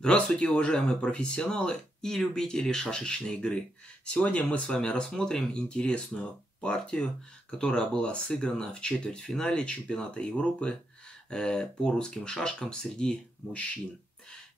Здравствуйте, уважаемые профессионалы и любители шашечной игры. Сегодня мы с вами рассмотрим интересную партию, которая была сыграна в четвертьфинале чемпионата Европы э, по русским шашкам среди мужчин.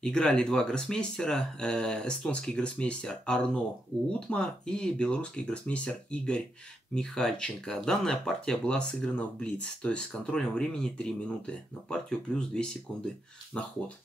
Играли два гроссмейстера, э, эстонский гроссмейстер Арно Уутма и белорусский гроссмейстер Игорь Михальченко. Данная партия была сыграна в Блиц, то есть с контролем времени 3 минуты на партию плюс 2 секунды на ход.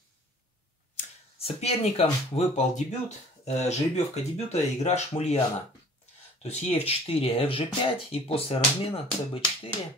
Соперником выпал дебют, э, жеребьевка дебюта игра Шмульяна. То есть ЕФ4, FG5 и после размена CB4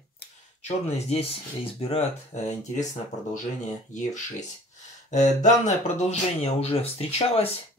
черные здесь избирают э, интересное продолжение ЕФ6. Э, данное продолжение уже встречалось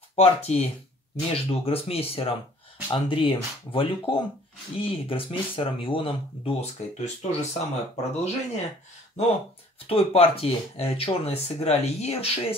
в партии между гроссмейстером Андреем Валюком и гроссмейстером Ионом Доской. То есть то же самое продолжение, но в той партии э, черные сыграли ЕФ6.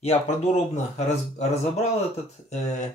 Я подробно раз, разобрал этот, э,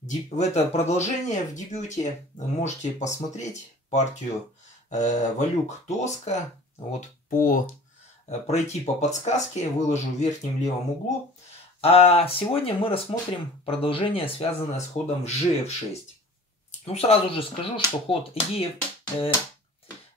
в это продолжение в дебюте. Можете посмотреть партию э, Валюк-Доска. Вот по Э, пройти по подсказке, выложу в верхнем левом углу. А сегодня мы рассмотрим продолжение, связанное с ходом GF6. Ну, сразу же скажу, что ход e, э,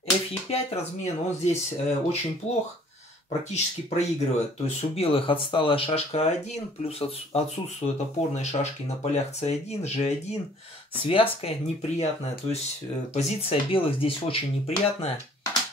FE5 размен, он здесь э, очень плох, практически проигрывает. То есть у белых отсталая шашка 1, плюс отсутствуют опорные шашки на полях C1, G1, связка неприятная. То есть позиция белых здесь очень неприятная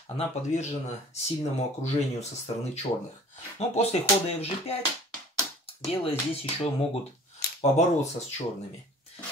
она подвержена сильному окружению со стороны черных. Но после хода fg5 белые здесь еще могут побороться с черными.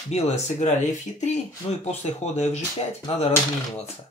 Белые сыграли fe3, ну и после хода fg5 надо размениваться.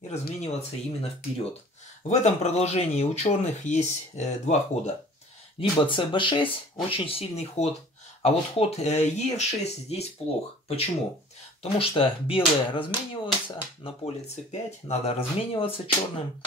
И размениваться именно вперед. В этом продолжении у черных есть э, два хода. Либо cb6, очень сильный ход, а вот ход э, ef6 здесь плох. Почему? Потому что белые размениваются на поле c5, надо размениваться черным.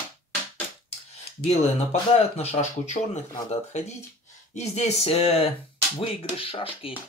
Белые нападают на шашку черных, надо отходить. И здесь э, выигрыш шашки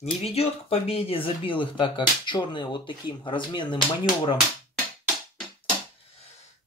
не ведет к победе за белых, так как черные вот таким разменным маневром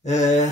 э,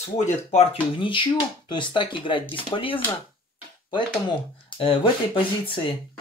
сводят партию в ничью. То есть так играть бесполезно. Поэтому э, в этой позиции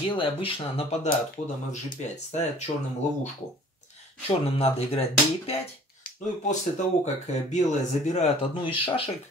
Белые обычно нападают ходом fg5, ставят черным ловушку. Черным надо играть d5. Ну и после того, как э, белые забирают одну из шашек,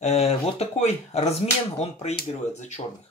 э, вот такой размен он проигрывает за черных.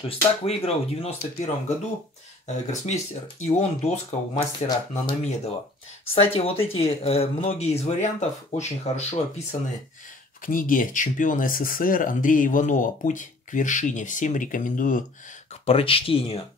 То есть так выиграл в 91 году э, гроссмейстер Ион Доска у мастера Наномедова. Кстати, вот эти э, многие из вариантов очень хорошо описаны в книге чемпиона СССР Андрея Иванова «Путь к вершине». Всем рекомендую к прочтению.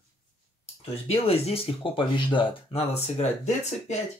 То есть белые здесь легко побеждают. Надо сыграть dc5,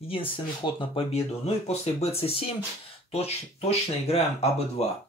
единственный ход на победу. Ну и после bc7 точ, точно играем аб2.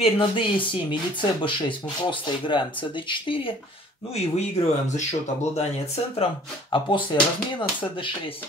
Теперь на d7 или cb6 мы просто играем cd4. Ну и выигрываем за счет обладания центром. А после размена cd6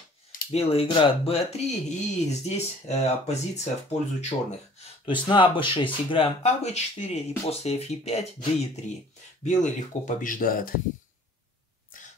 белые играют b3 и здесь э, позиция в пользу черных. То есть на АБ6 играем АБ4 и после FE5 DE3. Белые легко побеждают.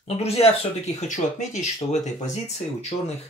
Но, друзья, все-таки хочу отметить, что в этой позиции у черных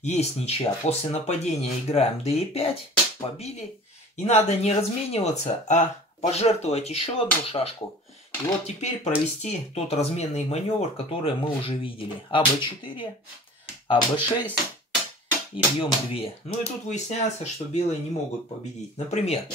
есть ничья. После нападения играем DE5, побили. И надо не размениваться, а пожертвовать еще одну шашку. И вот теперь провести тот разменный маневр, который мы уже видели. АБ4, АБ6, и бьем 2. Ну и тут выясняется, что белые не могут победить. Например,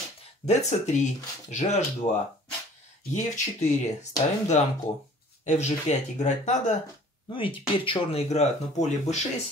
dc3, gh2, ef4, ставим дамку, fg5 играть надо. Ну и теперь черные играют на поле b6.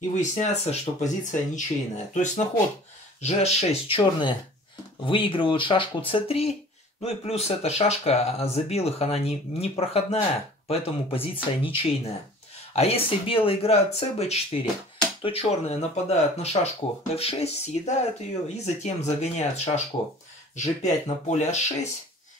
И выясняется, что позиция ничейная. То есть на ход gh6 черные выигрывают шашку c3. Ну и плюс эта шашка за белых, она не, не проходная, поэтому позиция ничейная. А если белые играют cb4, то черные нападают на шашку f6, съедают ее и затем загоняют шашку g5 на поле h6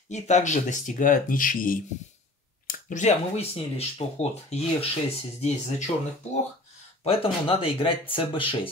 и также достигают ничьей. Друзья, мы выяснили, что ход ef6 здесь за черных плох, поэтому надо играть cb6.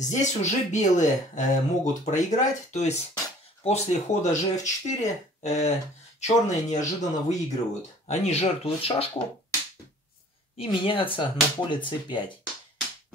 Здесь уже белые э, могут проиграть, то есть после хода gf4 э, черные неожиданно выигрывают. Они жертвуют шашку и меняются на поле c5.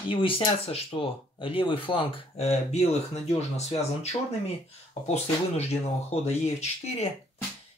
И выясняется, что левый фланг э, белых надежно связан черными, а после вынужденного хода ЕФ4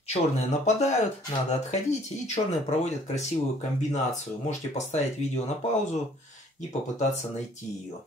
черные нападают, надо отходить, и черные проводят красивую комбинацию. Можете поставить видео на паузу и попытаться найти ее.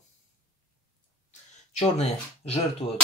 Черные жертвуют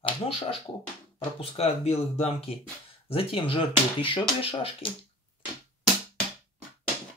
одну шашку, пропускают белых дамки, затем жертвуют еще две шашки,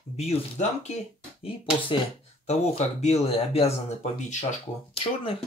бьют в дамки, и после того, как белые обязаны побить шашку черных,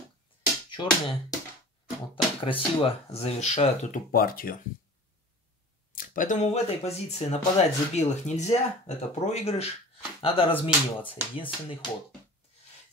черные вот так красиво завершают эту партию. Поэтому в этой позиции нападать за белых нельзя, это проигрыш, надо размениваться, единственный ход.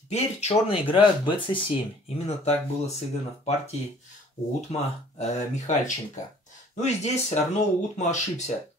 Теперь черные играют bc7, именно так было сыграно в партии Утма э, Михальченко. Ну и здесь Арно Утма ошибся.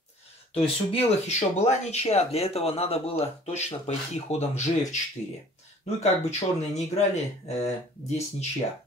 То есть у белых еще была ничья, для этого надо было точно пойти ходом gf4. Ну и как бы черные не играли, э, здесь ничья.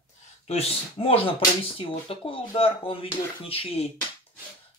То есть можно провести вот такой удар, он ведет к ничьей.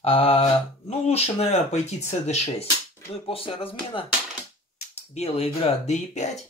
А, ну лучше, наверное, пойти cd6. Ну и после размена белые играют d5,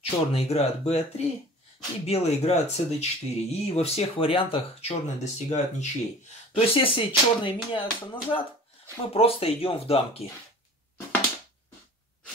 черные играют b3 и белые играют cd4. И во всех вариантах черные достигают ничьей. То есть если черные меняются назад, мы просто идем в дамки.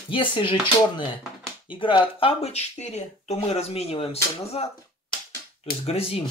Если же черные играют АБ4, то мы размениваемся назад. То есть грозим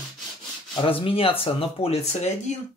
разменяться на поле С1,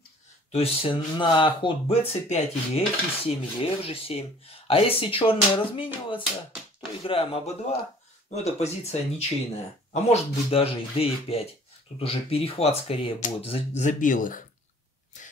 то есть на ход BC5 или F7 или FG7. А если черные размениваются, то играем АБ2. Ну, это позиция ничейная. А может быть даже и D5. Тут уже перехват скорее будет за, за белых.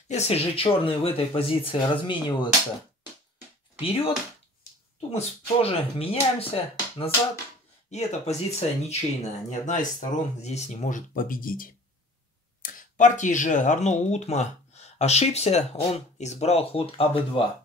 Если же черные в этой позиции размениваются вперед, то мы тоже меняемся назад. И эта позиция ничейная. Ни одна из сторон здесь не может победить. Партии же Арно Утма ошибся, он избрал ход АБ2.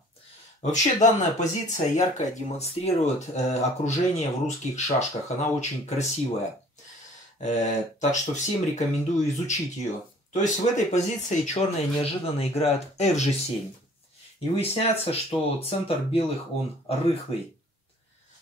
Вообще данная позиция ярко демонстрирует э, окружение в русских шашках. Она очень красивая. Э, так что всем рекомендую изучить ее. То есть в этой позиции черные неожиданно играют FG7. И выясняется, что центр белых он рыхлый.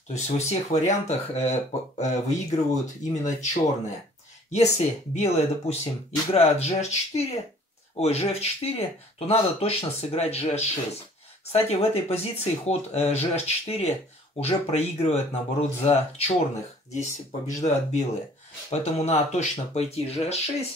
То есть во всех вариантах э, э, выигрывают именно черные. Если белые, допустим, играют GH4, ой, GF4, то надо точно сыграть GH6. Кстати, в этой позиции ход э, GH4 уже проигрывает, наоборот, за черных. Здесь побеждают белые. Поэтому надо точно пойти GH6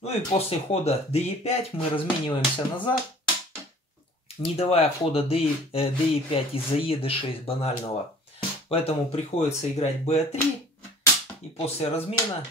ну и после хода DE5 мы размениваемся назад, не давая хода DE5 э, из-за ED6 банального. Поэтому приходится играть B3. И после размена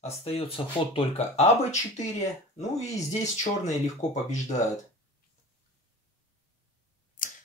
остается ход только АБ4. Ну и здесь черные легко побеждают.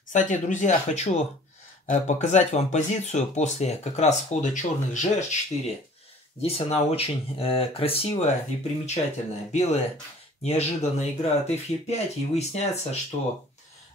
Кстати, друзья, хочу э, показать вам позицию после как раз хода черных GH4. Здесь она очень э, красивая и примечательная. Белые неожиданно играют fe5 и выясняется, что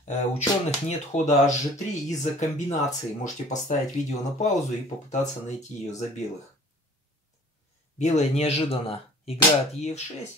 э, у черных нет хода hg3 из-за комбинации. Можете поставить видео на паузу и попытаться найти ее за белых. Белые неожиданно играют ef6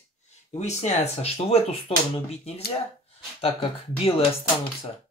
и выясняется, что в эту сторону бить нельзя, так как белые останутся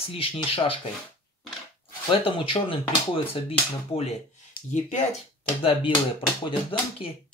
с лишней шашкой. Поэтому черным приходится бить на поле e5 Тогда белые проходят дамки.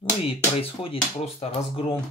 Ну и происходит просто разгром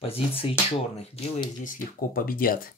позиции черных. Белые здесь легко победят.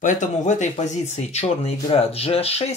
Поэтому в этой позиции черные играют g6.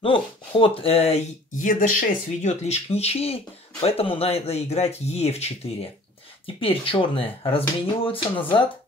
Ну, ход э, ед6 ведет лишь к ничьей, поэтому надо играть ef4. Теперь черные размениваются назад.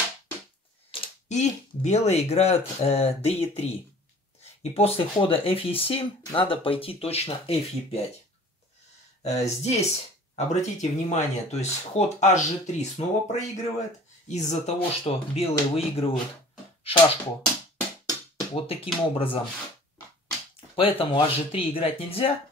И белые играют э, de3. И после хода fe7 надо пойти точно fe5. Э, здесь, обратите внимание, то есть ход hg3 снова проигрывает из-за того, что белые выигрывают шашку вот таким образом. Поэтому hg3 играть нельзя.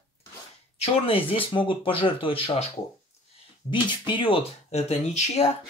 Черные здесь могут пожертвовать шашку. Бить вперед это ничья,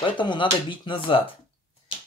поэтому надо бить назад.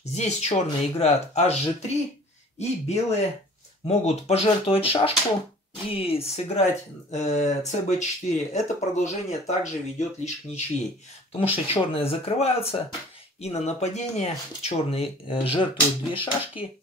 Здесь черные играют hg3 и белые могут пожертвовать шашку и сыграть э, cb4, это продолжение также ведет лишь к ничьей. Потому что черные закрываются, и на нападение черные э, жертвуют две шашки.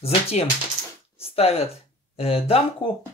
Затем ставят э, дамку,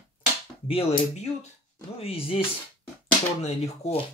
белые бьют. Ну и здесь черные легко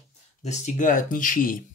достигают ничей.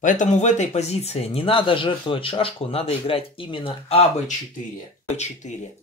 Поэтому в этой позиции не надо жертвовать шашку, надо играть именно АБ4. Б4.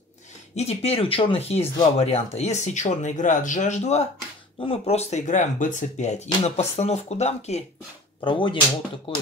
И теперь у черных есть два варианта. Если черные играют GH2, ну мы просто играем BC5. И на постановку дамки проводим вот такой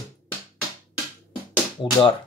удар.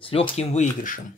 С легким выигрышем.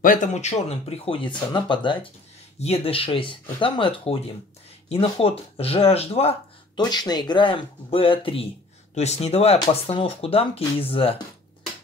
Поэтому черным приходится нападать. ЕД6. Тогда мы отходим. И на ход GH2 точно играем BA3. То есть не давая постановку дамки из-за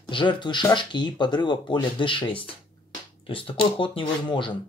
жертвы шашки и подрыва поля d6. То есть такой ход невозможен.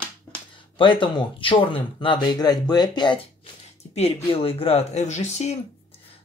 Поэтому черным надо играть b5. Теперь белый играет fg7.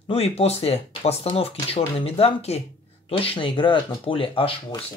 Ну и после постановки черными дамки точно играют на поле h8.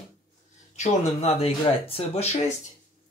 Черным надо играть cb6.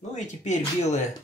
Ну и теперь белые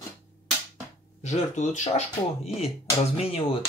жертвуют шашку и разменивают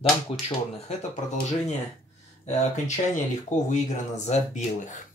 дамку черных. Это продолжение э, окончания легко выиграно за белых.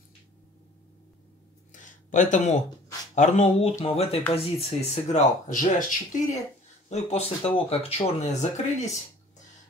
Поэтому Арно Утма в этой позиции сыграл GH4. Ну и после того, как черные закрылись,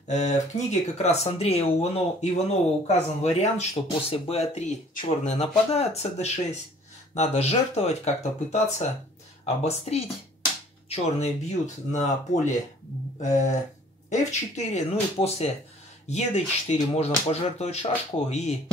э, в книге как раз Андрея Иванова указан вариант, что после BA3 черные нападают, CD6. Надо жертвовать, как-то пытаться обострить. Черные бьют на поле э, F4. Ну и после ED4 можно пожертвовать шашку и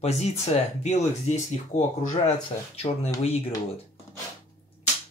позиция белых здесь легко окружается, черные выигрывают.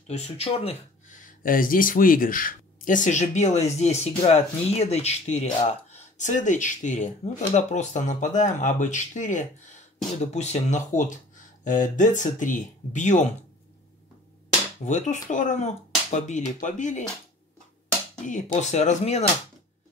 То есть у черных э, здесь выигрыш. Если же белые здесь играют не ЕД4, а СД4, ну тогда просто нападаем АБ4, ну допустим на ход э, ДЦ3 бьем в эту сторону, побили, побили, и после размена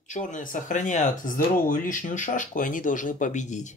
черные сохраняют здоровую лишнюю шашку, они должны победить.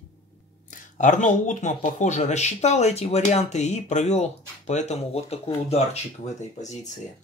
Арно Утма, похоже, рассчитал эти варианты и провел поэтому вот такой ударчик в этой позиции.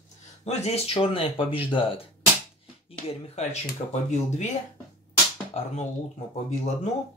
Но здесь черные побеждают. Игорь Михальченко побил две, Арно Утма побил одну.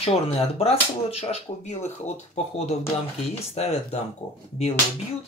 Черные отбрасывают шашку белых от похода в дамки и ставят дамку. Белые бьют.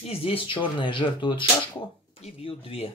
И здесь черные жертвуют шашку и бьют две.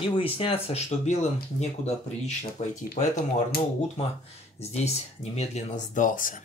И выясняется, что белым некуда прилично пойти. Поэтому Арно Утма здесь немедленно сдался.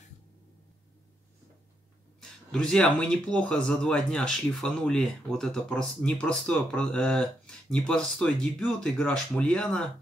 Друзья, мы неплохо за два дня шлифанули вот это непростой, э, непростой дебют, игра Шмульяна.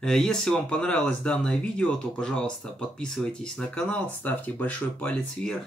Э, если вам понравилось данное видео, то, пожалуйста, подписывайтесь на канал, ставьте большой палец вверх.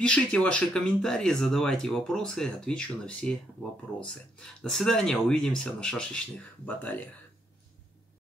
Пишите ваши комментарии, задавайте вопросы, отвечу на все вопросы. До свидания, увидимся на шашечных баталиях.